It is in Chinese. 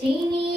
请你